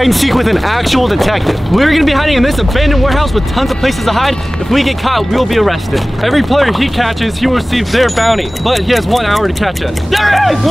hide and seek with an actual detective. We're gonna be hiding in this abandoned warehouse with tons of places to hide. If we get caught, we will be arrested. Every player he catches, he will receive their bounty, but he has one hour to catch us. There it is!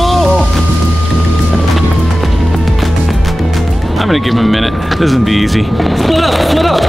I'm gonna give him a minute. This isn't be easy. Split up, split up!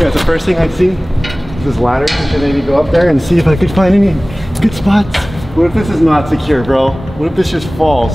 Yeah, the first thing I'd see is this ladder. I should maybe go up there and see if I could find any good spots. What if this is not secure, bro? What if this just falls?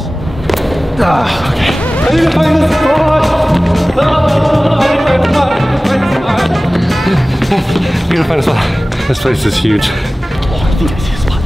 Ah, okay. I need to find this spot! Oh, I need to find a spot. You gotta find a spot. This place is huge. Oh, I think I see a spot.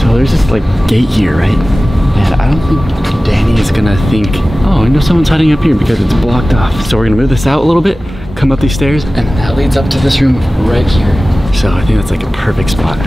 So there's this like gate here, right? And I don't think Danny is gonna think, oh, I know someone's hiding up here because it's blocked off. So we're gonna move this out a little bit, come up these stairs, and that leads up to this room right here. So I think that's like a perfect spot.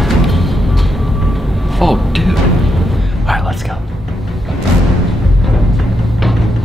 Oh, dude. All right, let's go.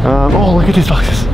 Um, oh, look at these boxes.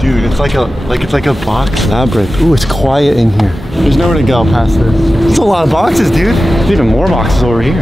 Dude, it's like a like it's like a box labyrinth. Ooh, it's quiet in here. There's nowhere to go past this. It's a lot of boxes, dude. There's even more boxes over here.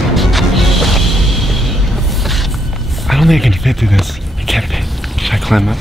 I don't think I can fit through this. I can't fit. Should I climb up?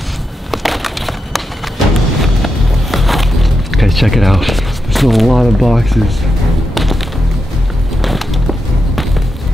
Guys, check it out. There's a lot of boxes.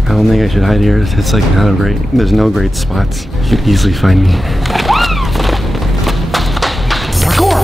I don't think I should hide here. It's like not a great, there's no great spots. You can easily find me. Parkour!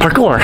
Parkour!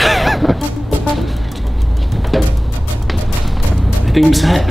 I think I'm set.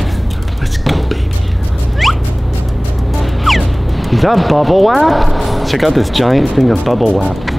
Let's go, baby. Is that bubble wrap? Check out this giant thing of bubble wrap.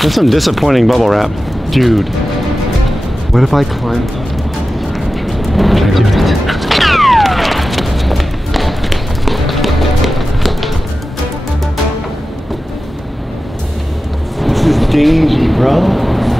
That's some disappointing bubble wrap. Dude. What if I climb? Can I go This is dangy, bro.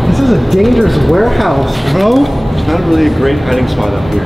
This is a dangerous warehouse, bro. It's not really a great hiding spot up here.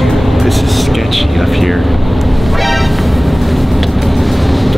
Dude, this is sketchy up here.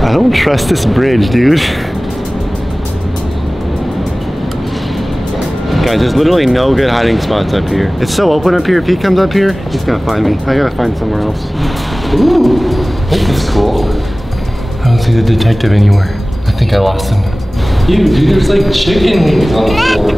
I don't trust this bridge, dude. Guys, there's literally no good hiding spots up here. It's so open up here. If he comes up here, he's gonna find me. I gotta find somewhere else. Ooh, this is cool. I don't see the detective anywhere. I think I lost him. Ew, dude, there's like chicken wings on the floor.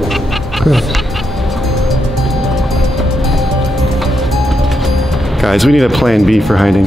Guys, we need a plan B for hiding.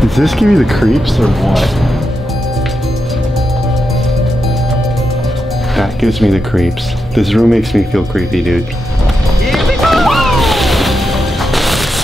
Does this give you the creeps or what? That gives me the creeps. This room makes me feel creepy, dude.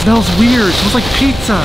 smells weird. It smells like pizza.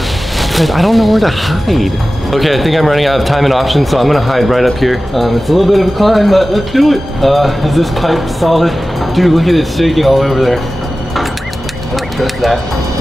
Guys, I don't know where to hide. Okay, I think I'm running out of time and options, so I'm gonna hide right up here. Um, it's a little bit of a climb, but let's do it. Uh, is this pipe solid? Dude, look at it shaking all over there. I don't trust that.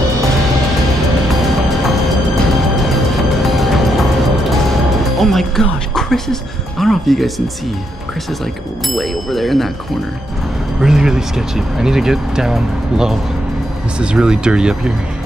Oh my gosh, Chris is, I don't know if you guys can see, Chris is like way over there in that corner. Really, really sketchy. I need to get down low. This is really dirty up here.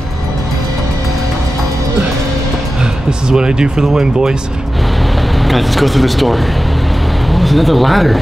This is what I do for the win, boys. Guys, let's go through this door. Oh, there's another ladder.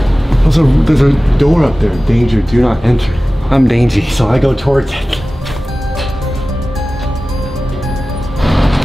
There's a, there's a door up there. Danger, do not enter. I'm dangy, so I go towards it.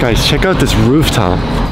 Guys, check out this rooftop.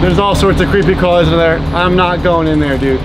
There's all sorts of creepy crawlers in there. I'm not going in there, dude.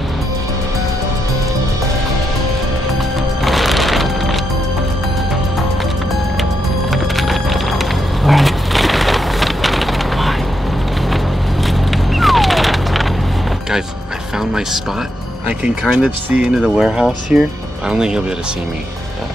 Guys, I found my spot. I can kind of see into the warehouse here. I don't think he'll be able to see me.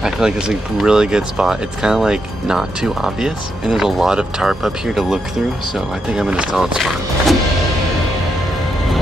I feel like it's a really good spot. It's kind of like not too obvious. And there's a lot of tarp up here to look through. So I think I'm in a solid spot.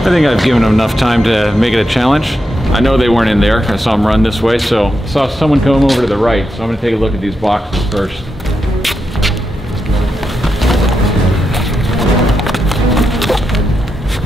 I think I've given them enough time to make it a challenge. I know they weren't in there. I saw them run this way, so I saw someone come over to the right. So I'm gonna take a look at these boxes first.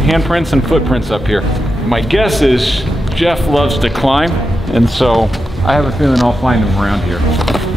Handprints and footprints up here. My guess is Jeff loves to climb, and so I have a feeling I'll find him around here.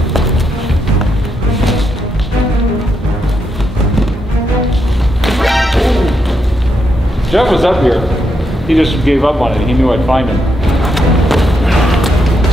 Jeff was up here. He just gave up on it. He knew I'd find him.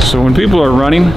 So when people are running,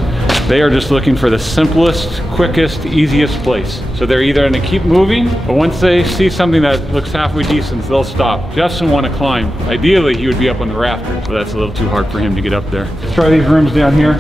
they are just looking for the simplest, quickest, easiest place. So they're either gonna keep moving, or once they see something that looks halfway decent, they'll stop. Gonna wanna climb. Ideally, he would be up on the rafters, but that's a little too hard for him to get up there. Let's try these rooms down here.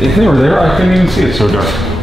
If they were there, I couldn't even see it so dark.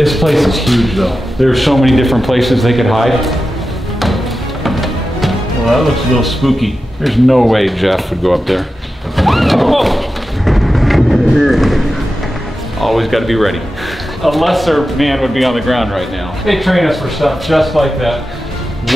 This place is huge though. There's so many different places they could hide. Well, that looks a little spooky. There's no way Jeff would go up there. Oh! Always got to be ready. A lesser man would be on the ground right now. They train us for stuff just like that.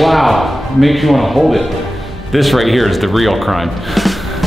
Wow, makes you want to hold it. This right here is the real crime.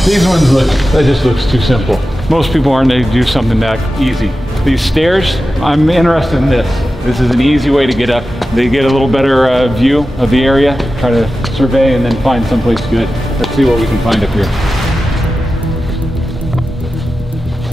These ones look, that just looks too simple. Most people aren't to do something that easy. These stairs, I'm interested in this. This is an easy way to get up. They get a little better uh, view of the area, try to survey and then find someplace good. Let's see what we can find up here.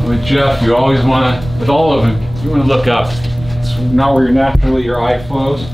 With Jeff, you always want to, with all of them, you want to look up. It's not where you're naturally your eye flows.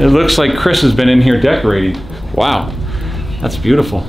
It looks like Chris has been in here decorating. Wow, that's beautiful.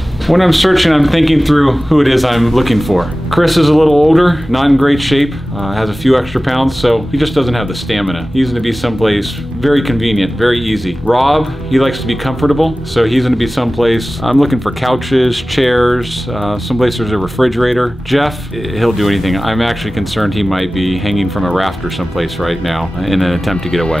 When I'm searching, I'm thinking through who it is I'm looking for. Chris is a little older, not in great shape, uh, has a few extra pounds, so he just doesn't have the stamina. He's gonna be someplace very convenient, very easy. Rob, he likes to be comfortable, so he's gonna be someplace, I'm looking for couches, chairs, uh, someplace there's a refrigerator. Jeff, he'll do anything. I'm actually concerned he might be hanging from a rafter someplace right now in an attempt to get away.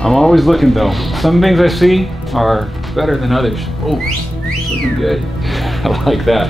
I'm always looking though. Some things I see are better than others. Oh, looking good. I like that.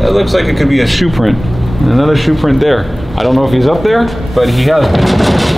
That looks like it could be a shoe print. Another shoe print there. I don't know if he's up there, but he has been.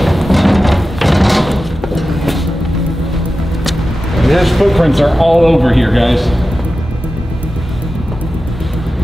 His footprints are all over here, guys.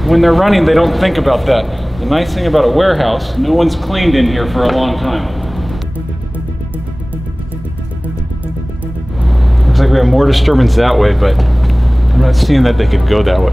When they're running, they don't think about that. The nice thing about a warehouse, no one's cleaned in here for a long time. Looks like we have more disturbance that way, but I'm not seeing that they could go that way.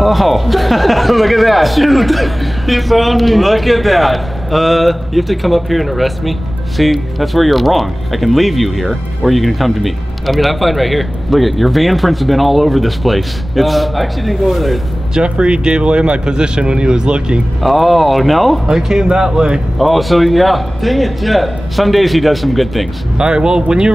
Oh, look at that. Shoot! He found me! Look at that. Uh, you have to come up here and arrest me. See, that's where you're wrong. I can leave you here, or you can come to me. I mean, I'm fine right here. Look at your van prints have been all over this place. It's Uh, I actually didn't go over there. Jeffrey gave away my position when he was looking. oh no. I came that way. Oh, so yeah. Dang it, Jeff. Some days he does some good things. All right, well, when you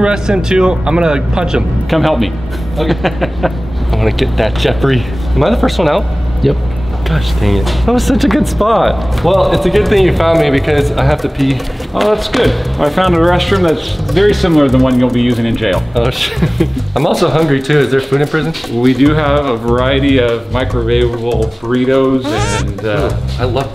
arrest him too, I'm gonna punch him. Come help me. Okay. I'm gonna get that Jeffrey. Am I the first one out? Yep. Gosh dang it. That was such a good spot. Well, it's a good thing you found me because I have to pee. Oh, that's good. I found a restroom that's very similar to the one you'll be using in jail. Oh, shit. I'm also hungry too. Is there food in prison? We do have a variety of microwavable burritos and uh, I love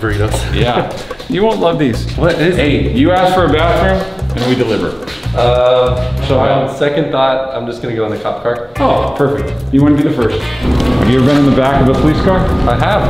burritos. yeah. You won't love these. What is Hey, you asked for a bathroom and we deliver. Uh, So, uh, on second thought, I'm just gonna go in the cop car. Oh, perfect. You want to be the first. Have you ever been in the back of a police car? I have.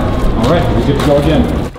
All right, we get to go again.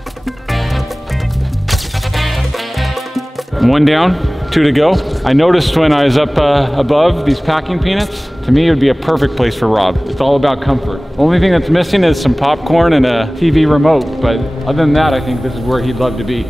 One down, two to go. I noticed when I was up uh, above these packing peanuts, to me it would be a perfect place for Rob. It's all about comfort. Only thing that's missing is some popcorn and a TV remote, but other than that, I think this is where he'd love to be.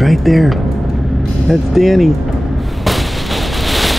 Right there. That's Danny.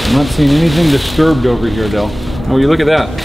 I'm not seeing anything disturbed over here though. Oh, you look at that.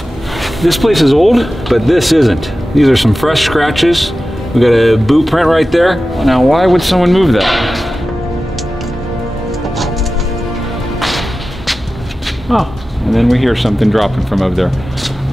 This place is old, but this isn't. These are some fresh scratches. We got a boot print right there. Now, why would someone move that? Oh, and then we hear something dropping from over there.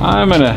I'm gonna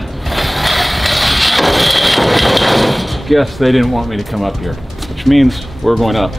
guess they didn't want me to come up here, which means we're going up.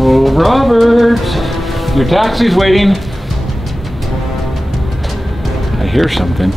Oh, Robert, your taxi's waiting. I hear something.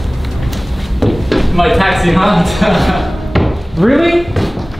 My taxi hunt. Really?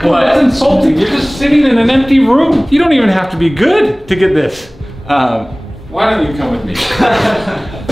Well, that's insulting. You're just sitting in an empty room. You don't even have to be good to get this. um, Why don't you come with me?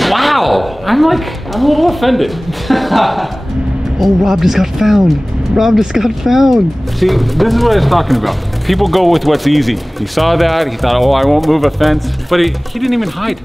wow. I'm like, I'm a little offended. Oh, Rob just got found. Rob just got found. See, this is what I was talking about. People go with what's easy. He saw that, he thought, oh, I won't move a fence, but he, he didn't even hide.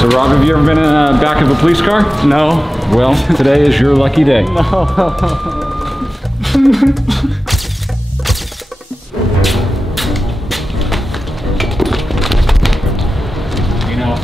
So Rob, have you ever been in the back of a police car? No. Well, today is your lucky day. You know,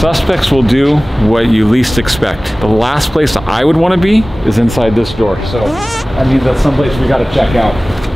suspects will do what you least expect. The last place I would want to be is inside this door. So that means that's someplace we got to check out.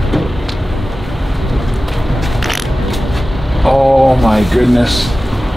Oh my goodness,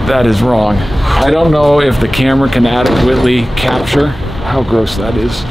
that is wrong. I don't know if the camera can adequately capture how gross that is.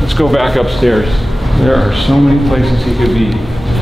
Let's go back upstairs. There are so many places he could be.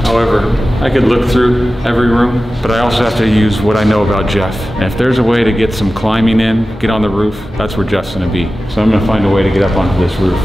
However, I could look through every room, but I also have to use what I know about Jeff. And if there's a way to get some climbing in, get on the roof, that's where Jeff's gonna be. So I'm gonna find a way to get up onto this roof.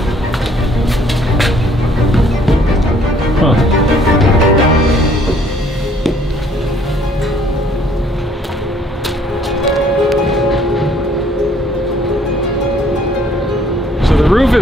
Huh.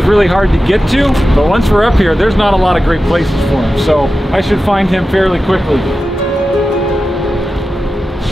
Really hard to get to, but once we're up here, there's not a lot of great places for him. So I should find him fairly quickly.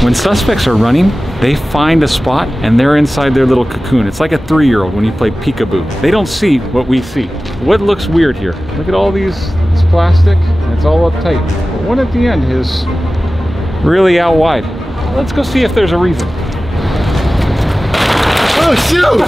When suspects are running, they find a spot and they're inside their little cocoon. It's like a three-year-old when you play peekaboo. They don't see what we see. What looks weird here? Look at all these, it's plastic, it's all uptight. But one at the end is really out wide. Let's go see if there's a reason. Oh shoot!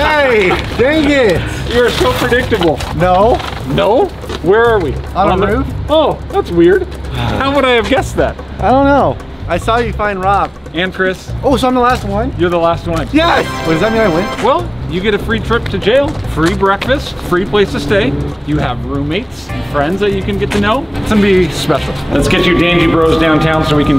hey, dang it! You're so predictable. No. No? Where are we? On a roof? Oh, that's weird. How would I have guessed that? I don't know. I saw you find Rob. And Chris, Oh, so I'm the last one? you're the last one. Yes! What does that mean I win? Well, you get a free trip to jail, free breakfast, free place to stay. You have roommates and friends that you can get to know. It's gonna be special. Let's get you Dangie Bros downtown so we can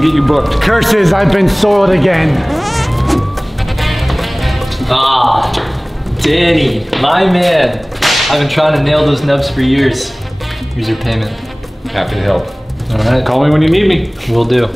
get you booked. Curses, I've been soiled again. Ah, Danny, my man. I've been trying to nail those nubs for years. Here's your payment. Happy to help. All right, Call me when you need me. will do.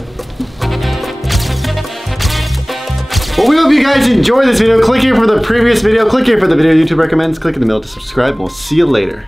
Well, we hope you guys enjoyed this video. Click here for the previous video. Click here for the video YouTube recommends. Click in the middle to subscribe. and We'll see you later.